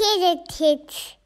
Käsekids.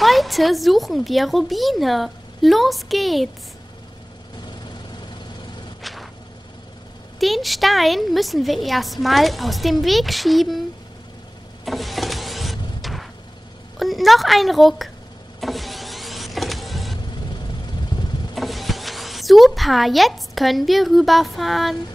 Heute suchen wir Rubine. Los geht's! Den Stein müssen wir erstmal aus dem Weg schieben. Und noch ein Ruck. Super, jetzt können wir rüberfahren.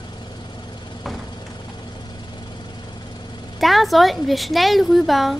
Da sollten wir schnell rüber.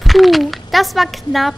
Puh, das war knapp.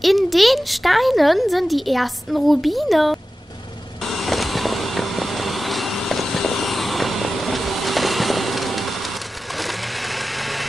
In den Steinen sind die ersten Rubine.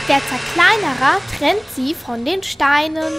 Der Zerkleinerer trennt sie von den Steinen.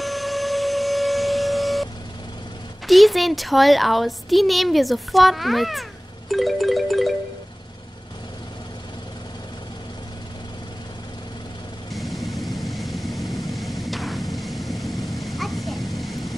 Die sehen toll aus. Die nehmen wir sofort mit.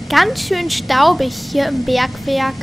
Ganz schön staubig hier im Bergwerk.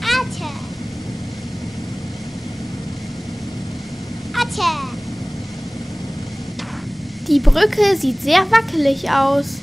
Atte. Atte. Die Brücke sieht sehr wackelig aus.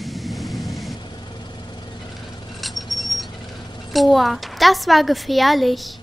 Boah, das war gefährlich.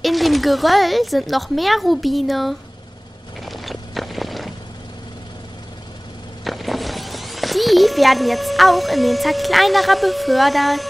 In dem Geröll sind noch mehr Rubine. Die werden jetzt auch in den Zerkleinerer befördert.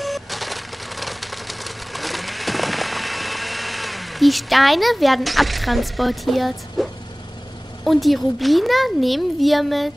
Die Steine werden abtransportiert. Und die Rubine nehmen wir mit.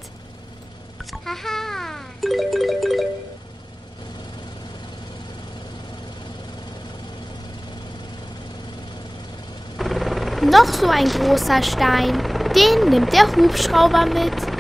Noch so ein großer Stein. Den nimmt der Hubschrauber mit.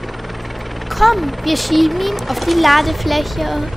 Komm, wir schieben ihn auf die Ladefläche.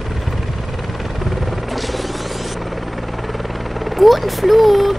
Guten Flug!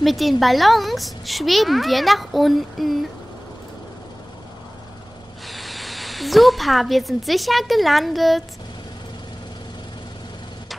Mit den Ballons schweben wir nach unten. Super, wir sind sicher gelandet.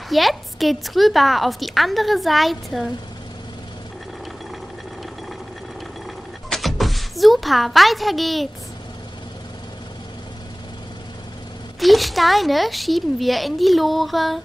Jetzt geht's rüber auf die andere Seite. Super, weiter geht's. Die Steine schieben wir in die Lore.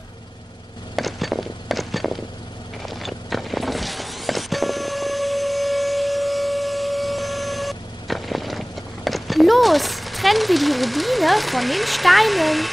Los, trennen wir die Rubine von den Steinen.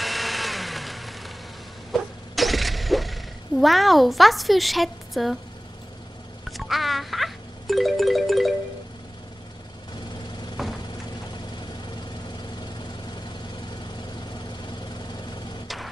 Wow, was für Schätze. Aha.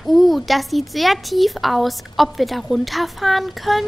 Uh, das sieht sehr tief aus. Ob wir da runterfahren können?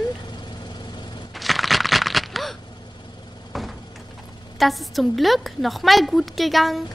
Das ist zum Glück nochmal gut gegangen.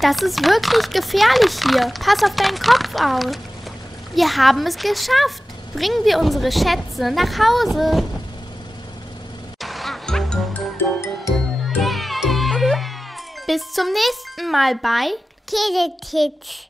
Das ist wirklich gefährlich hier. Pass auf deinen Kopf auf. Wir haben es geschafft. Bringen wir unsere Schätze nach Hause. Zum nächsten Mal bei Käsekids.